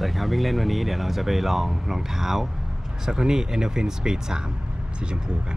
วิ่งเล่นวันนี้เดี๋ยวเราจะไปลองรองเท้า s a c o n y Endorphin Speed 3 สีชมพูกัน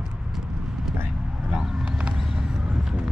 ไป ลอง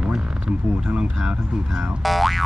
โอ้ยชมพูทั้งรองเท้าทั้งถุงเท้าเดี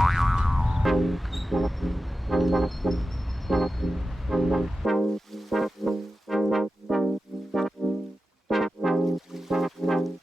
๋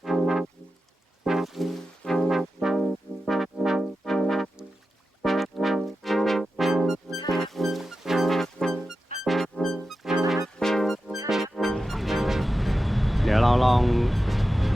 ลอง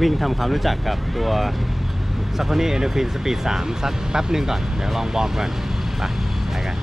วิ่งทำความรู้จักกับตัว s a c o n y Endorphin Speed 3 สักแป๊บหนึ่งก่อน เดี๋ยวลองบอร์มก่อนไปไปกัน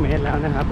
เมตรแล้วนะครับ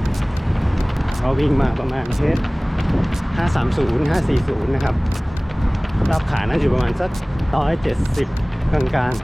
เราวิ่งมาประมาณเพชร530 540 นะครับรอบขาน่าอยู่ประมาณสัก170กลางๆ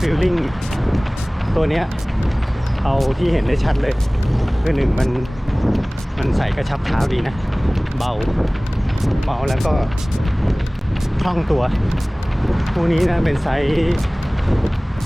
ฟิลลิ่งตัวเนี้ยเอาที่เห็นได้ชัดเลยคือหนึ่งมันมันใส่กระชับเท้าดีนะ เบา เบาแล้วก็คล่องตัว คู่นี้นะเป็นไซส์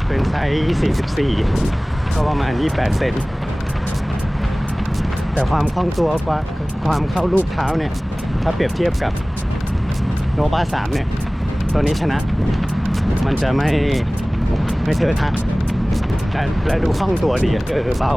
เป็นไซส์44 ก็ประมาณ 28 เซนแต่ความคล่องตัวกว่าความเข้ารูปเท้าเนี่ย ถ้าเปรียบเทียบกับโนบา3เนี่ย ตัวนี้ชนะ มันจะไม่ไม่เทอะทะและและดูคล่องตัวดีเออเบา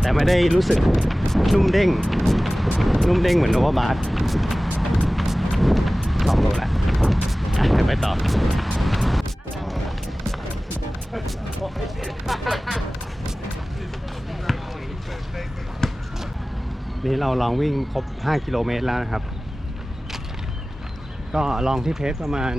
แต่ไม่ได้รู้สึกนุ่มเด้ง นุ่มเด้งเหมือนโนบาสสองโลแล้วอะเดี๋ยวไปต่อ นี่เราลองวิ่งครบ 5 กิโลเมตรแล้วนะครับ ก็ลองที่เพจประมาณ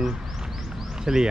เฉลี่ย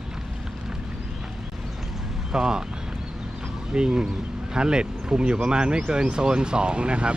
538 ก็วิ่งฮันเลตคุมอยู่ประมาณไม่เกินโซน 2 นะครับ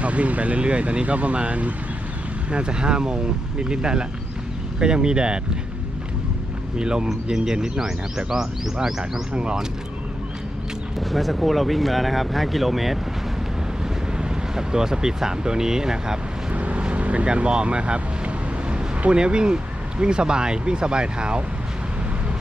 ก็วิ่งไปเรื่อยๆ ตอนนี้ก็ประมาณน่าจะ 5 โมงนิดๆได้ละ ก็ยังมีแดด มีลมเย็นๆนิดหน่อยนะครับ แต่ก็ถือว่าอากาศค่อนข้างร้อน เมื่อสักครู่เราวิ่งไปแล้วนะครับ 5 กิโลเมตร กับตัวสปีด 3 ตัวนี้นะครับ เป็นการวอร์มนะครับคู่นี้วิ่งวิ่งสบายวิ่งสบายเท้า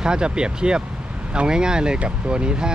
ถ้าจะเปรียบเทียบเอาง่าย ๆ เลยกับตัวนี้ถ้า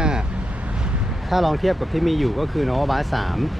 ถ้าลองเทียบกับที่มีอยู่ก็คือ Nova Bus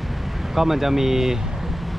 3ก็มันจะมี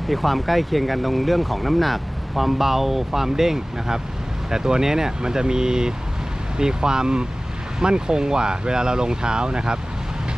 มีความใกล้เคียงกันตรงเรื่องของน้ำหนัก ความเบาความเด้งนะครับ แต่ตัวนี้เนี่ยมันจะมีมีความมั่นคงกว่า เวลาเราลงเท้านะครับ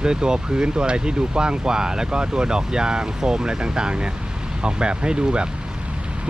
ด้วยตัวพื้นตัวอะไรที่ดูกว้างกว่า แล้วก็ตัวดอกยางโฟมอะไรต่างๆ เนี่ยออกแบบให้ดูแบบ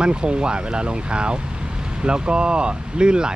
มั่นคงกว่าเวลาลงเท้า แล้วก็ลื่นไหล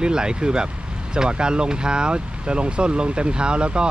ลื่นไหลคือแบบจังหวะการลงเท้าจะลงส้นลงเต็มเท้า แล้วก็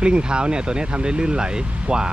กลิ้งเท้าเนี่ยตัวนี้ทำได้ลื่นไหลกว่า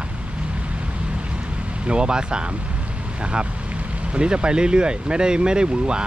โนวาบาสามนะครับวันนี้จะไปเรื่อยๆ ไม่ได้ไม่ได้หวือหวา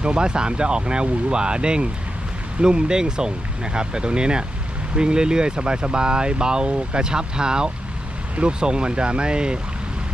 โนบาสามจะออกแนวหวือหวาเด้งนุ่มเด้งส่งนะครับ แต่ตัวนี้เนี่ยวิ่งเรื่อยๆ สบายๆ เบากระชับเท้า รูปทรงมันจะไม่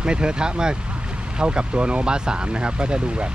ไม่เทอะทะมากเท่ากับตัวโนบาสามนะครับ ก็จะดูแบบ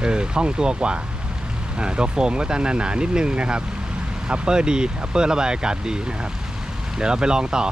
เออคล่องตัวกว่าอ่าตัวโฟมก็จะหนาๆนิดนึงนะครับอัปเปอร์ดีอัปเปอร์ระบายอากาศดีนะครับ เดี๋ยวเราไปลองต่อ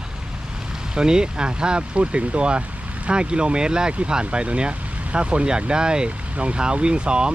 ตัวนี้อะถ้าพูดถึงตัว 5 กิโลเมตรแรกที่ผ่านไปตัวเนี้ยถ้าคนอยากได้รองเท้าวิ่งซ้อม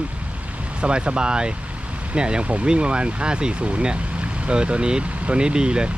สบายๆเนี่ยอย่างผมวิ่งประมาณ 540 เนี่ยเออตัวนี้ตัวนี้ดีเลย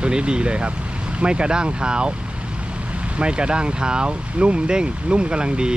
ตัวนี้ดีเลยครับ ไม่กระด้างเท้า ไม่กระด้างเท้า นุ่มเด้ง นุ่มกำลังดี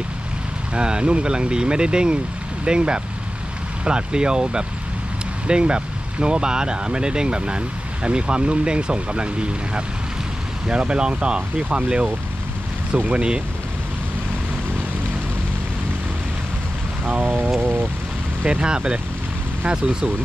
อ่านุ่มกำลังดีไม่ได้เด้งเด้งแบบปราดเปรียวแบบเด้งแบบโนวาบาร์อะไม่ได้เด้งแบบนั้น แต่มีความนุ่มเด้งส่งกำลังดีนะครับ เดี๋ยวเราไปลองต่อที่ความเร็วสูงกว่านี้ เอา เพจห้าไปเลยห้าศูนย์ศูนย์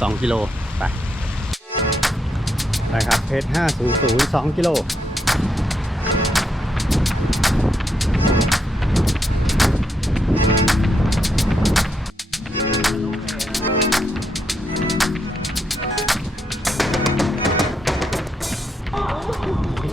สองกิโลไปไปครับเพจห้าศูนย์ศูนย์สองกิโล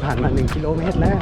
ผ่านมา 1 กิโลเมตรแล้ว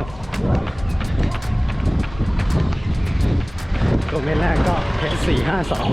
ห้าสอง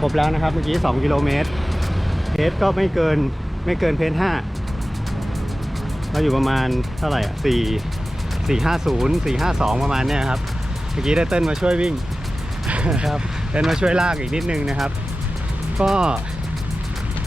ครบแล้วนะครับเมื่อกี้ 2 กิโลเมตร เพจก็ไม่เกินไม่เกินเพจห้าเราอยู่ประมาณเท่าไหร่อะสี่สี่ห้าศูนย์สี่ห้าสองประมาณเนี้ยครับ เมื่อกี้ได้เต้นมาช่วยวิ่งครับเต้นมาช่วยลากอีกนิดนึงนะครับ ก็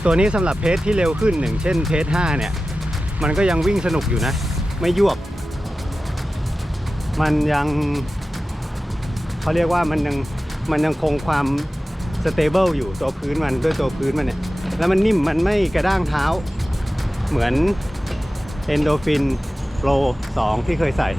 ตัวนี้สำหรับเพจที่เร็วขึ้นหนึ่างเช่นเพจห้าเนี่ย มันก็ยังวิ่งสนุกอยู่นะ ไม่ยวบ มันยังเขาเรียกว่ามันยังมันยังคงความสเตเบิลอยู่ตัวพื้นมันด้วยตัวพื้นมันเนี่ย แล้วมันนิ่มมันไม่กระด้างเท้า เหมือน Endorphin Pro 2ที่เคยใส่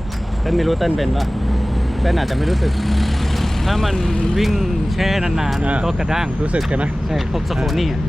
เต้นไม่รู้เต้นเป็นปะเต้นอาจจะไม่รู้สึก ถ้ามันวิ่งแช่นานอ่าๆก็กระด้างรู้สึกใช่ไหมใช่พวกสโคนี่อะ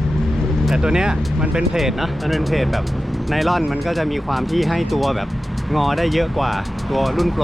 แต่ตัวเนี้ยมันเป็นเพลทนะมันเป็นเพลทแบบไนลอนมันก็จะมีความที่ให้ตัวแบบ งอได้เยอะกว่าตัวรุ่นโปร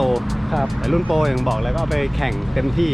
ครับแต่รุ่นโปรอย่างบอกแล้วก็เอาไปแข่งเต็มที่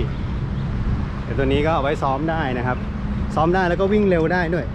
แต่ตัวนี้ก็เอาไว้ซ้อมได้นะครับ ซ้อมได้แล้วก็วิ่งเร็วได้ด้วย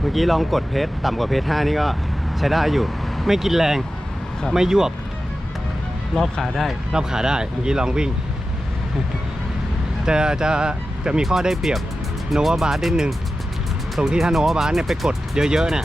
เมื่อกี้ลองกดเพจต่ำกว่าเพจ5นี่ก็ใช้ได้อยู่ ไม่กินแรงครับไม่ยวบรอบขาได้รอบขาได้ เมื่อกี้ลองวิ่ง จะจะจะมีข้อได้เปรียบโนวาบาร์นิดนึง ตรงที่ถ้าโนวาบาร์เนี่ยไปกดเยอะๆเนี่ย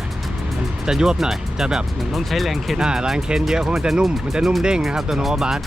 มันจะยวบหน่อย จะแบบเหมือนต้องใช้แรงเค้นอ่าแรงเค้นเยอะเพราะมันจะนุ่ม มันจะนุ่มเด้งนะครับตัวโนวาบาร์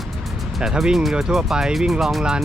แต่ถ้าวิ่งโดยทั่วไปวิ่งลองรัน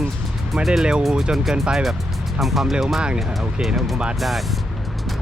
ไม่ได้เร็วจนเกินไปแบบทำความเร็วมากเนี่ยโอเคนะโนวาบาร์ได้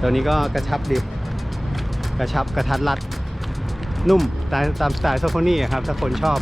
ตัวนี้ก็กระชับดิบ กระชับกระทัดรัด นุ่มตามตามสไตล์โซโคนี่ครับถ้าคนชอบ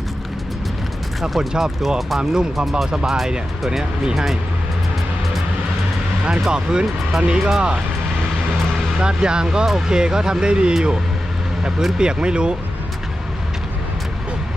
ถ้าคนชอบตัวความนุ่มความเบาสบายเนี่ยตัวนี้มีให้งานก่อพื้นตอนนี้ก็ ลาดยางก็โอเคก็ทำได้ดีอยู่ แต่พื้นเปียกไม่รู้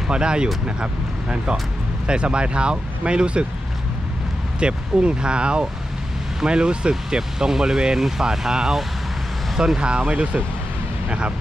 พอได้อยู่นะครับงานเกาะใส่สบายเท้าไม่รู้สึกเจ็บอุ้งเท้า ไม่รู้สึกเจ็บตรงบริเวณฝ่าเท้า ส้นเท้าไม่รู้สึกนะครับ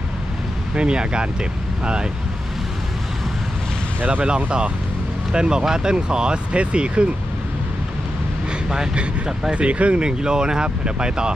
ไม่มีอาการเจ็บอะไร เดี๋ยวเราไปลองต่อ เต้นบอกว่าเต้นขอเพจสี่ครึ่งไป จัดไปสี่ครึ่งหนึ่งกิโลนะครับ เดี๋ยวไปต่อ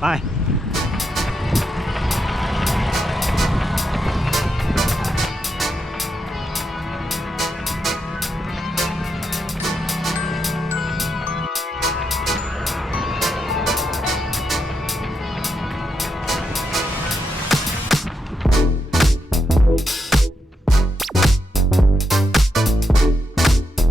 ไป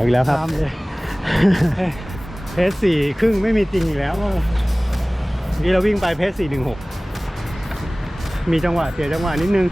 อาอีกแล้วครับ ตามเลยเพจสี่ครึ่งไม่มีจริงอีกแล้วเมื่อกี้เราวิ่งไปเพจสี่หนึ่งหกมีจังหวะเสียจังหวะนิดนึง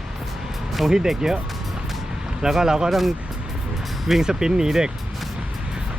ตรงที่เด็กเยอะ แล้วก็เราก็ต้องวิ่งสปรินต์หนีเด็ก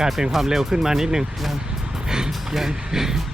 กลายเป็นความเร็วขึ้นมานิดนึง ยัง ยัง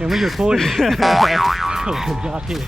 ยังไม่หยุดพูดโอ้โหยอดพี่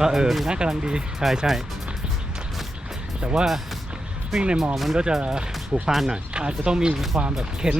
ก็เออดีนะกำลังดี ใช่ใช่ แต่ว่าวิ่งในมอมันก็จะ ผูกพันหน่อย อาจจะต้องมีความแบบเค้น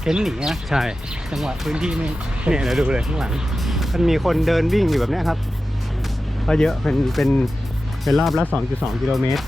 เค้นหนีนะใช่จังหวะพื้นที่ไม่เนี่ยเดี๋ยวดูเลยข้างหลัง มันมีคนเดินวิ่งอยู่แบบเนี้ยครับก็เยอะเป็นเป็นเป็นรอบละ 2.2 กิโลเมตร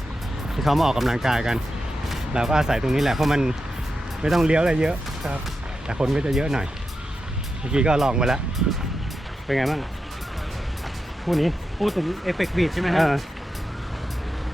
ที่เขามาออกกำลังกายกัน เราก็อาศัยตรงนี้แหละเพราะมันไม่ต้องเลี้ยวอะไรเยอะครับ แต่คนก็จะเยอะหน่อยเมื่อกี้ก็ลองไปแล้วเป็นไงบ้างคู่นี้พูดถึงเอฟเฟกต์บีดใช่ไหมเอฮะอ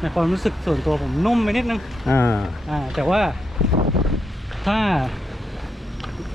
ในความรู้สึกส่วนตัวผมนุ่มไปนิดนึงอ่าอ่า แต่ว่าถ้า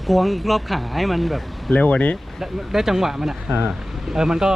กวงรอบขาให้มันแบบเร็วกว่านี้ ได้ได้จังหวะมันอะ อ่า เออมันก็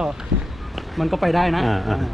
มันก็ไปได้นะอ่าอ่าอ่า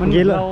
มันเมื่อกี้เรา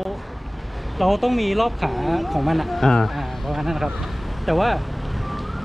เรา เราต้องมีรอบขาของมันอะอ่าอ่า ประมาณนั้นนะครับ แต่ว่า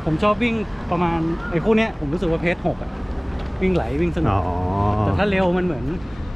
ผมชอบวิ่งประมาณไอ้คู่เนี้ยผมรู้สึกว่าเพจหกอะ วิ่งไหลวิ่งสนุอ๋ก อแต่ถ้าเร็วมันเหมือน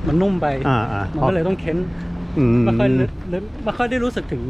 มันนุ่มไป อ่าอ่ามันก็เลยต้องเค้น อืมไม่ค่อยรู้ไม่ค่อยได้รู้สึกถึง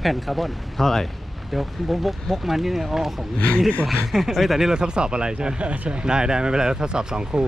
แผ่นคาร์บอน เท่าไหร่ เดี๋ยวบกบกบกมันนี่เนี่ยเอาของนี่ดีกว่าเฮ้ยแต่นี่เราทดสอบอะไรใช่ไหมใช่ ได้ได้ไม่เป็นไรเราทดสอบสองคู่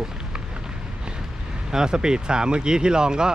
แล้วสปีดสามเมื่อกี้ที่ลองก็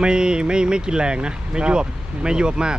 ไม่ไม่ไม่กินแรงนะ ไม่ยวบไม่ยวบมาก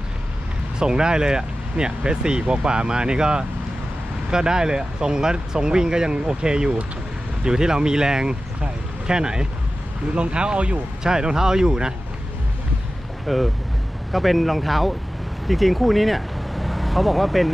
ส่งได้เลยอะเนี่ยเพสสี่กว่าๆมานี่ก็ก็ได้เลยอะทรงก็ทรงวิ่งก็ยังโอเคอยู่จอยู่ที่เรามีแรงใช่แค่ไหน หรือรองเท้าเอาอยู่ ใช่รองเท้าเอาอยู่นะ เออ ก็เป็นรองเท้า จริงๆ คู่นี้เนี่ย เขาบอกว่าเป็น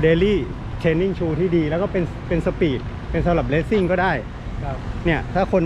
เดลี่เทรนนิ่งชูที่ดี แล้วก็เป็นเป็นสปีด เป็นสำหรับเลสซิ่งก็ได้ ครับเนี่ย ถ้าคน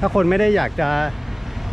ถ้าคนไม่ได้อยากจะ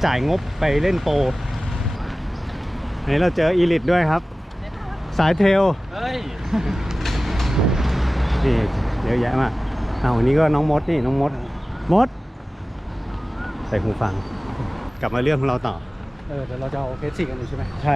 จ่ายงบไปเล่นโปรอันนี้เราเจออีลิทด้วยครับ สายเทรลเฮ้ยนี่เยอะแยะมากเอาวันนี้ก็น้องมดนี่น้องมด มด ใส่หูฟัง กลับมาเรื่องของเราต่อ เออเดี๋ยวเราจะเอาเพชรสี่กันอยู่ใช่ไหมใช่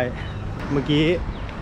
เมื่อกี้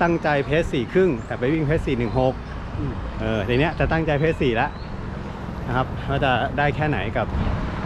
ตั้งใจเพจสี่ครึ่ง แต่ไปวิ่งเพจสี่หนึ่งหกอืมเออทีเนี้ยจะตั้งใจเพจสี่แล้วนะครับว่าจะได้แค่ไหนกับ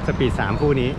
สปีดสามคู่นี้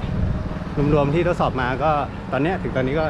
รวมๆที่ทดสอบมาก็ตอนเนี้ยถึงตอนนี้ก็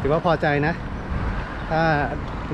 ถือว่าพอใจนะ ถ้า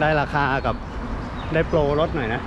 ได้ราคากับได้โปรลดหน่อยนะ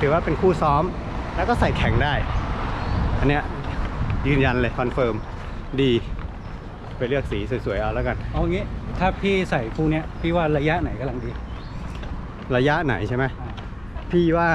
ถือว่าเป็นคู่ซ้อมแล้วก็ใส่แข่งได้ อันเนี้ยยืนยันเลยคอนเฟิร์มดี ไปเลือกสีสวยๆเอาแล้วกัน เอางี้ถ้าพี่ใส่คู่เนี้ยพี่ว่าระยะไหนกำลังดีระยะไหนใช่ไหมอ่าพี่ว่า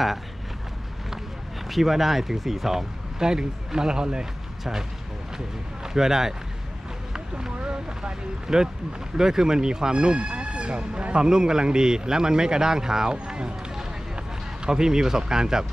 พี่ว่าได้ถึง 4-2 ได้ถึงมาราธอนเลยใช่โอเคพี่ว่าได้ด้วยด้วยคือมันมีความนุ่ม ครับ ความนุ่มกำลังดี และมันไม่กระด้างเท้า อ่าเพราะพี่มีประสบการณ์จาก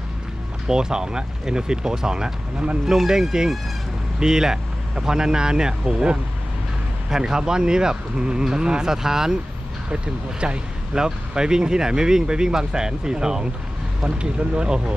โปรสองแล้วเอ็นฟิตโปรสองแล้วอันนั้นมันนุ่มเด้งจริง ดีแหละ แต่พอนานๆเนี่ยโห ด้าน แผ่นคาร์บอนนี้แบบอื้อหือสถาน สถาน ไปถึงหัวใจแล้วไปวิ่งที่ไหนไม่วิ่งไปวิ่งบางแสนคอนกรีตล้วน42โอ้โห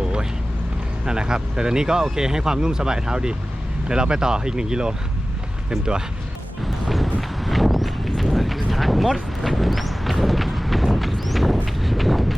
นั่นแหละครับ แต่ตอนนี้ก็โอเคให้ความนุ่มสบายเท้าดี เดี๋ยวเราไปต่ออีกหนึ่งกิโล เต็มตัวมด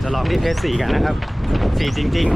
จะลองที่เพจสี่กันนะครับ สี่จริง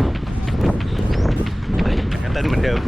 ๆเฮ้ยแต่ก็เต้นเหมือนเดิม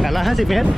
แปดร้อยห้าสิบเมตร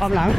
อ้อมหลัง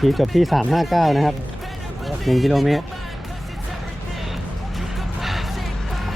ทีจบที่ 359 นะครับ 1 กิโลเมตร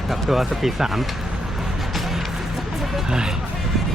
กับตัวสปีด 3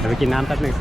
ยวไปกินน้ำแป๊บหนึ่ง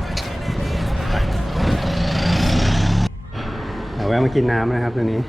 เดี๋ยวแวะมากินน้ำนะครับตัวนี้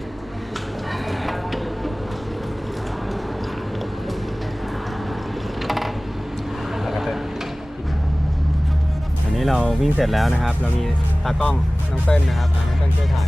อันนี้เราวิ่งเสร็จแล้วนะครับ เรามีตากล้องน้องเต้นนะครับอะน้องเต้นช่วยถ่าย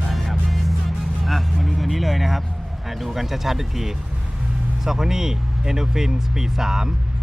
ได้ไหมครับอะมาดูตัวนี้เลยนะครับอะดูกันชัดๆอีกที s o c o n y Endorphin Speed 3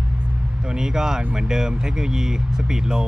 ตัวนี้ก็เหมือนเดิมเทคโนโลยี Speed Low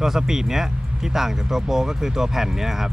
ตัวสปีดเนี้ยที่ต่างจากตัวโปรก็คือตัวแผ่นเนี้ยครับ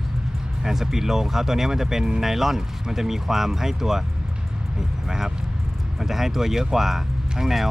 แผ่นสปีดโลของเขาตัวเนี้ยมันจะเป็นไนลอน มันจะมีความให้ตัวนี่เห็นไหมครับ มันจะให้ตัวเยอะกว่าทั้งแนว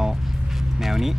แนวนี้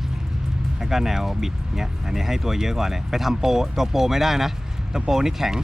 แล้วก็แนวบิดเนี้ย อันนี้ให้ตัวเยอะกว่าเลย ไปทำโปรตัวโปรไม่ได้นะ ตัวโปรนี่แข็ง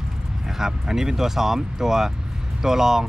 นะครับ อันนี้เป็นตัวซ้อมตัวตัวรอง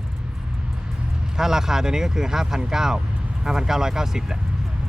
ถ้าราคาตัวนี้ก็คือ 5,900 5,990แหละ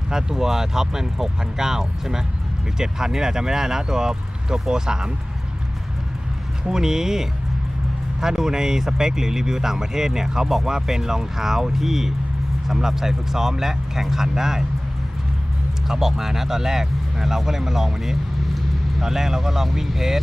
ถ้าตัวท็อปมัน 6,900 ใช่ไหมหรือ 7,000 นี่แหละจะไม่ได้แล้วตัวตัวโปร3คู่นี้ถ้าดูในสเปคหรือรีวิวต่างประเทศเนี่ยเขาบอกว่าเป็นรองเท้าที่สำหรับใส่ฝึกซ้อมและแข่งขันได้ เขาบอกมานะตอนแรกเราก็เลยมาลองวันนี้ ตอนแรกเราก็ลองวิ่งเพจ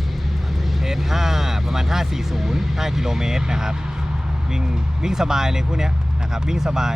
เพจ5ประมาณ 540 5 กิโลเมตรนะครับ วิ่งวิ่งสบายเลยคู่นี้นะครับ วิ่งสบาย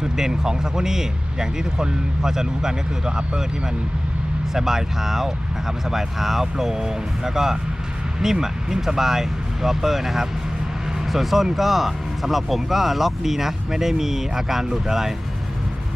จุดเด่นของซากุนี่อย่างที่ทุกคนพอจะรู้กันก็คือตัว upper ที่มันสบายเท้านะครับมันสบายเท้าโปร่งแล้วก็นิ่มอะนิ่มสบายตัว upper นะครับ ส่วนส้นก็สำหรับผมก็ล็อกดีนะ ไม่ได้มีอาการหลุดอะไร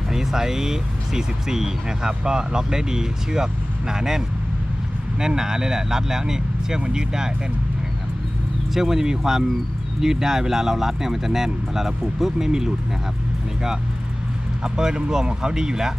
อันนี้ไซส์ 44 นะครับ ก็ล็อกได้ดีเชือกหนาแน่น แน่นหนาเลยแหละรัดแล้วนี่เชือกมันยืดได้เต้นนะครับเชือกมันจะมีความยืดได้เวลาเรารัดเนี่ยมันจะแน่นเวลาเราผูกปุ๊บไม่มีหลุดนะครับ อันนี้ก็อัปเปอร์รวมๆของเขาดีอยู่แล้ว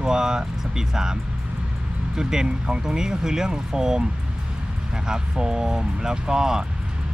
ตัวสปีด 3 จุดเด่นของตรงนี้ก็คือเรื่องโฟมนะครับโฟมแล้วก็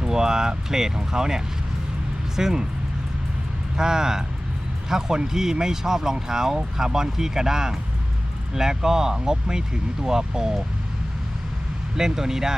ตัวเพลทของเขาเนี่ย ซึ่งถ้าถ้าคนที่ไม่ชอบรองเท้าคาร์บอนที่กระด้าง และก็งบไม่ถึงตัวโปรเล่นตัวนี้ได้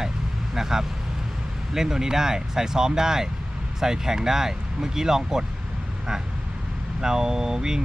นะครับ เล่นตัวนี้ได้ ใส่ซ้อมได้ ใส่แข่งได้ เมื่อกี้ลองกด เราวิ่ง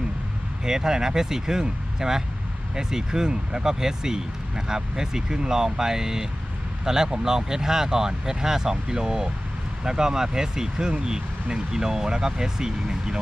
เพจเท่าไหร่นะเพจสี่ครึ่งใช่ไหมเพจสี่ครึ่งแล้วก็เพจสี่นะครับเพจสี่ครึ่งลองไป ตอนแรกผมลองเพจห้าก่อนเพจห้าสองกิโลแล้วก็มาเพจสี่ครึ่งอีก1กิโลแล้วก็เพจสี่อีก1กิโล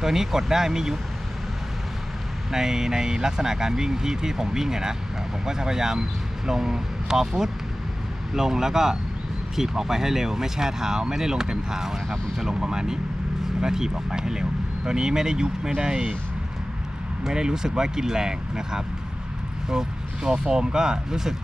ตัวนี้กดได้ไม่ยุบในในลักษณะการวิ่งที่ที่ผมวิ่งอะนะผมก็จะพยายามลงฟอร์ฟุตลงแล้วก็ถีบออกไปให้เร็ว ไม่แช่เท้าไม่ได้ลงเต็มเท้านะครับ ผมจะลงประมาณนี้ แล้วก็ถีบออกไปให้เร็ว ตัวนี้ไม่ได้ยุบไม่ได้ ไม่ได้รู้สึกว่ากินแรงนะครับ ตัวตัวโฟมก็รู้สึก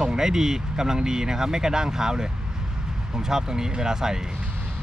ส่งได้ดีกำลังดีนะครับ ไม่กระด้างเท้าเลย ผมชอบตรงนี้เวลาใส่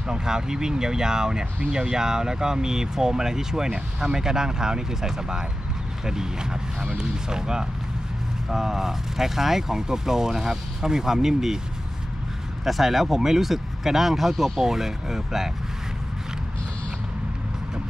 รองเท้าที่วิ่งยาวๆเนี่ยวิ่งยาวๆ แล้วก็มีโฟมอะไรที่ช่วยเนี่ยถ้าไม่กระด้างเท้านี่คือใส่สบายจะดีนะครับอามาดูอินโซก็ก็คล้ายๆของตัวโปรนะครับ ก็มีความนิ่มดี แต่ใส่แล้วผมไม่รู้สึกกระด้างเท่าตัวโปรเลย เออแปลก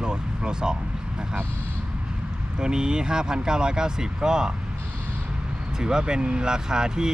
โปรโปรสองนะครับ ตัวนี้ 5,990 ก็ถือว่าเป็นราคาที่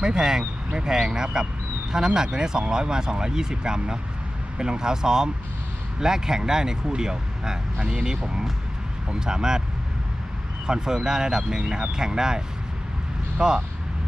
ไม่แพงไม่แพงนะครับกับถ้าน้ำหนักตัวนี้ 200ประมาณ220 กรัมเนาะเป็นรองเท้าซ้อม และแข่งได้ในคู่เดียวอ่าอันนี้อันนี้ผมผมสามารถคอนเฟิร์มได้ระดับหนึ่งนะครับ แข่งได้ ก็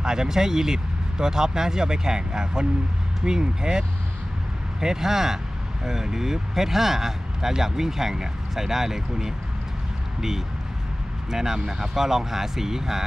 อาจจะไม่ใช่อีลิตตัวท็อปนะที่เอาไปแข่งอ่าคนวิ่งเพจเพจห้าเออหรือเพจห้าอะ แต่อยากวิ่งแข่งเนี่ยใส่ได้เลยคู่นี้ดีแนะนำนะครับ ก็ลองหาสีหา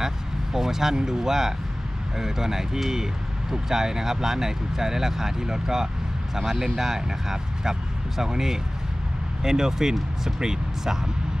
โปรโมชั่นดูว่าเออตัวไหนที่ถูกใจนะครับ ร้านไหนถูกใจได้ราคาที่ลดก็สามารถเล่นได้นะครับ กับซาโคนี่ Endorphin Speed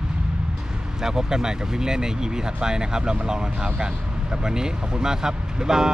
3 แล้วพบกันใหม่กับวิ่งเล่นใน EP ถัดไปนะครับ เรามาลองรองเท้ากันแต่วันนี้ขอบคุณมากครับ บ๊ายบา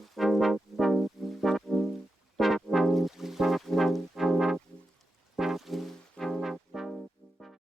ย